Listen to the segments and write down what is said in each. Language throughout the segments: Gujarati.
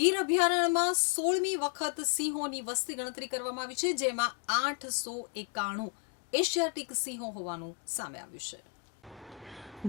ગીર અભયારણ્યમાં સોળમી વખત સિંહોની વસ્તી ગણતરી કરવામાં આવી છે, જેમાં આઠસો એકાણું એશિયાટિક સિંહો હોવાનું સામે આવ્યું છે.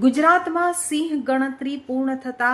ગુજરાતમાં સિંહ ગણતરી પૂર્ણ થતા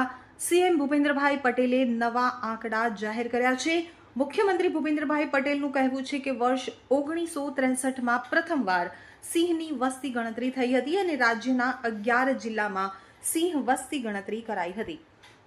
સીએમ ભૂપેન્દ્રભાઈ પટેલે નવા આંકડા જાહેર કર્યા છે. મુખ્યમંત્રી ભૂપેન્દ્રભાઈ પટેલનું કહેવું છે કે વર્ષ ઓગણીસો ત્રેસઠમાં પ્રથમવાર સિંહની વસ્તી ગણતરી થઈ હતી અને રાજ્યના અગિયાર જિલ્લામાં સિંહ વસ્તી ગણતરી કરાઈ હતી.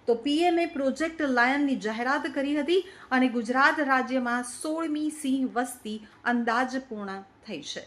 તો પીએમએ પ્રોજેક્ટ લાયનની જાહેરાત કરી હતી અને ગુજરાત રાજ્યમાં સોળમી સિંહ વસ્તી અંદાજ પૂર્ણ થઈ છે.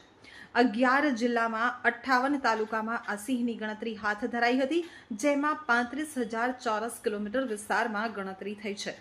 અગિયાર જિલ્લામાં અઠ્ઠાવન તાલુકામાં આ સિંહની ગણતરી હાથ ધરાઈ હતી, જેમાં પાંત્રીસ હજાર ચોરસ કિલોમીટર વિસ્તારમાં ગણતરી થઈ છે.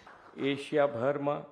એશિયાભરમાં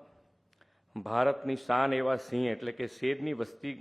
ભારતની શાન એવા સિંહ એટલે કે શેરની વસ્તી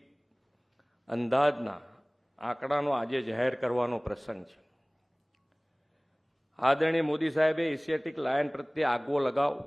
અંદાજના આંકડાનો આજે જાહેર કરવાનો પ્રસંગ છે. આદરણીય મોદી સાહેબે એશિયાટિક લાયન પ્રત્યે આગવો લગાવ.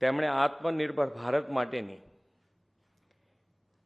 તેમણે આત્મનિર્ભર ભારત માટેની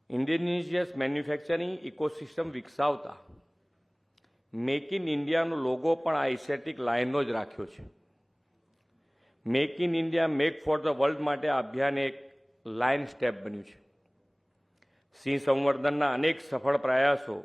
ઇન્ડિનિજિયસ મેન્યુફેક્ચરિંગ ઇકોસિસ્ટમ વિકસાવતા મેક ઇન ઇન્ડિયાનો લોગો પણ આ એશિયાટિક લાયનનો જ રાખ્યો છે. Make in India, make for the world માટે આ અભિયાન એક લાઇન સ્ટેપ બન્યું છે. સિંહ સંવર્ધનના અનેક સફળ પ્રયાસો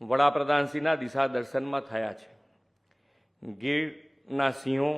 વડાપ્રધાનશ્રીના દિશા દર્શનમાં થયા છે. ગીરના સિંહો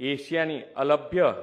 એશિયાની અલભ્ય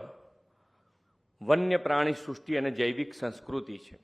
વન્ય પ્રાણી સૃષ્ટિ અને જૈવિક સંસ્કૃતિ છે.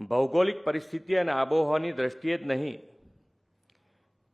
ભૌગોલિક પરિસ્થિતિ અને આબોહવાની દ્રષ્ટિએ જ નહીં,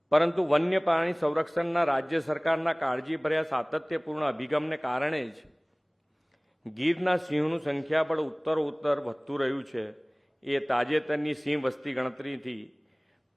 પરંતુ વન્ય પ્રાણી સંરક્ષણના રાજ્ય સરકારના કાળજીભર્યા સાતત્યપૂર્ણ અભિગમને કારણે જ ગીરના સિંહોનું સંખ્યાબળ ઉત્તર વધતું રહ્યું છે. એ તાજેતરની સિંહ વસ્તી ગણતરીથી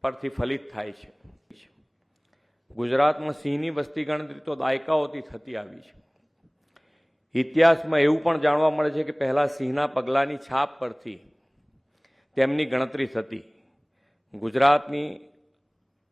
પરથી ફલિત થાય છે. ગુજરાતમાં સિંહની વસ્તી ગણતરી તો દાયકાઓથી થતી આવી છે. ઇતિહાસમાં એવું પણ જાણવા મળે છે કે પહેલાં સિંહના પગલાંની છાપ પરથી તેમની ગણતરી થતી. ગુજરાતની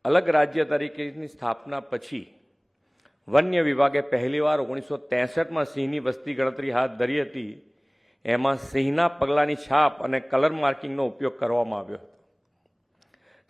અલગ રાજ્ય તરીકેની સ્થાપના પછી વન્ય વિભાગે પહેલીવાર ઓગણીસો ત્રેસઠમાં સિંહની વસ્તી ગણતરી હાથ ધરી હતી. એમાં સિંહના પગલાંની છાપ અને કલર માર્કિંગનો ઉપયોગ કરવામાં આવ્યો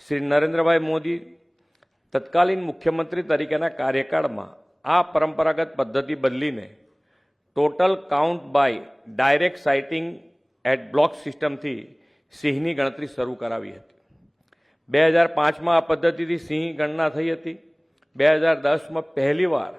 શ્રી નરેન્દ્રભાઈ મોદી તત્કાલીન મુખ્યમંત્રી તરીકેના કાર્યકાળમાં આ પરંપરાગત પદ્ધતિ બદલીને total count by direct sighting at block સિસ્ટમથી સિંહની ગણતરી શરૂ કરાવી હતી. બે હજાર પાંચમાં આ પદ્ધતિથી સિંહ ગણના થઈ હતી. બે હજાર દસમાં પહેલીવાર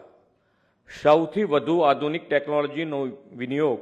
સૌથી વધુ આધુનિક ટેકનોલોજીનો વિનિયોગ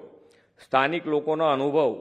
સ્થાનિક લોકોનો અનુભવ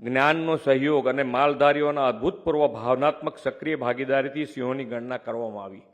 જ્ઞાનનો સહયોગ અને માલધારીઓના અદભૂતપૂર્વ ભાવનાત્મક સક્રિય ભાગીદારીથી સિંહોની ગણના કરવામાં આવી.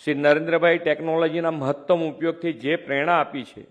શ્રી નરેન્દ્રભાઈ ટેકનોલોજીના મહત્તમ ઉપયોગથી જે પ્રેરણા આપી છે,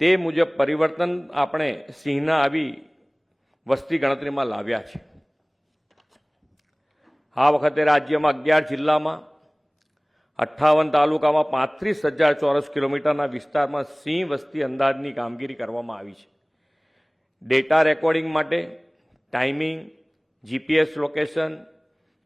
તે મુજબ પરિવર્તન આપણે સિંહના આવી વસ્તી ગણતરીમાં લાવ્યા છે. આ વખતે રાજ્યમાં અગિયાર જિલ્લામાં અઠ્ઠાવન તાલુકામાં પાંત્રીસ હજાર ચોરસ કિલોમીટરના વિસ્તારમાં સિંહ વસ્તી અંદાજની કામગીરી કરવામાં આવી છે. ડેટા રેકોર્ડિંગ માટે ટાઈમિંગ, જીપીએસ લોકેશન,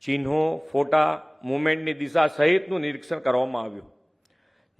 ચિહ્નો, ફોટા, મુવમેન્ટની દિશા સહિતનું નિરીક્ષણ કરવામાં આવ્યું.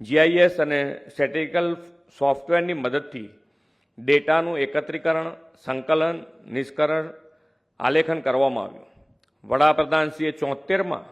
જીઆઈએસ અને સ્ટેટિકલ સોફ્ટવેરની મદદથી ડેટાનું એકત્રીકરણ, સંકલન, નિષ્કરણ, આલેખન કરવામાં આવ્યું. વડાપ્રધાનશ્રીએ ચોતેરમાં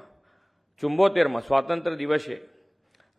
ચુંબોતેરમાં સ્વાતંત્ર્ય દિવસે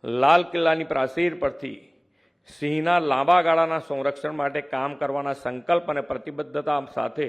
લાલ કિલ્લાની પ્રાચીર પરથી સિંહના લાંબા ગાળાના સંરક્ષણ માટે કામ કરવાના સંકલ્પ અને પ્રતિબદ્ધતા સાથે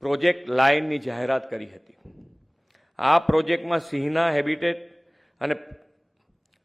પ્રોજેક્ટ લાઇનની જાહેરાત કરી હતી. આ પ્રોજેક્ટમાં સિંહના હેબિટેટ અને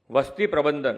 વસ્તી પ્રબંધન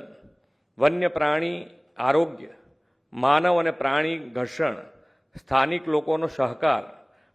વન્ય પ્રાણી આરોગ્ય, માનવ અને પ્રાણી ઘર્ષણ, સ્થાનિક લોકોનો સહકાર,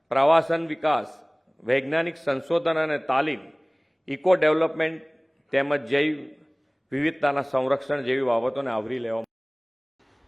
પ્રવાસન વિકાસ, વૈજ્ઞાનિક સંશોધન અને તાલીમ, ઇકો ડેવલપમેન્ટ તેમજ જૈવ વિવિધતાના સંરક્ષણ જેવી બાબતોને આવરી લેવા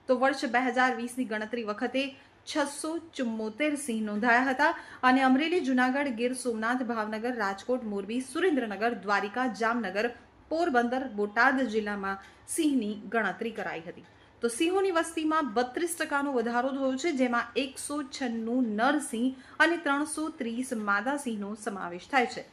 તો વર્ષ બે હજાર વીસની ગણતરી વખતે છસો ચુમ્મોતેર સિંહ નોંધાયા હતા અને અમરેલી, જુનાગઢ, ગીર, સોમનાથ, ભાવનગર, રાજકોટ, મોરબી, સુરેન્દ્રનગર, દ્વારિકા, જામનગર, પોરબંદર, બોટાદ જિલ્લામાં સિંહની ગણતરી કરાઈ હતી. તો સિંહોની વસ્તીમાં બત્રીસ ટકાનો વધારો થયો છે, જેમાં એકસો છન્નું નર સિંહ અને ત્રણસો ત્રીસ માદા સિંહનો સમાવેશ થાય છે.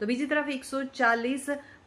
તો બીજી તરફ એકસો ચાલીસ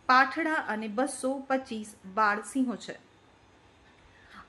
પાઠડા અને બસો પચીસ બાળસિંહો છે.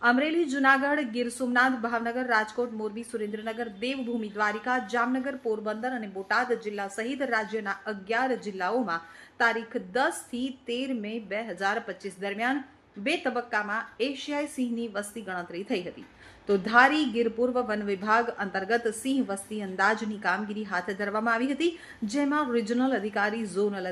અમરેલી, જુનાગઢ, ગીર સોમનાથ, ભાવનગર, રાજકોટ, મોરબી, સુરેન્દ્રનગર, દેવભૂમિ, દ્વારિકા, જામનગર, પોરબંદર અને બોટાદ જિલ્લા સહિત રાજ્યના અગિયાર જિલ્લાઓમાં તારીખ દસથી તેર મે બે હજાર પચીસ દરમિયાન બે તબક્કામાં એશિયાઈ સિંહની વસ્તી ગણતરી થઈ હતી. તો ધારી, ગીર પૂર્વ વન વિભાગ અંતર્ગત સિંહ વસ્તી અંદાજની કામગીરી હાથ ધરવામાં આવી હતી, જેમાં રિજનલ અધિકારી, ઝોનલ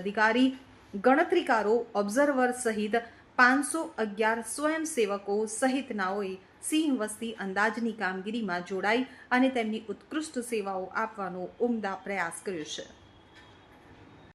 અધિકારી ગણતરીકારો ઓબ્ઝર્વર સહિત પાંચસો અગિયાર સ્વયંસેવકો સહિતનાઓએ સિંહ વસ્તી અંદાજની કામગીરીમાં જોડાઈ અને તેમની ઉત્કૃષ્ટ સેવાઓ આપવાનો ઉમદા પ્રયાસ કર્યો છે.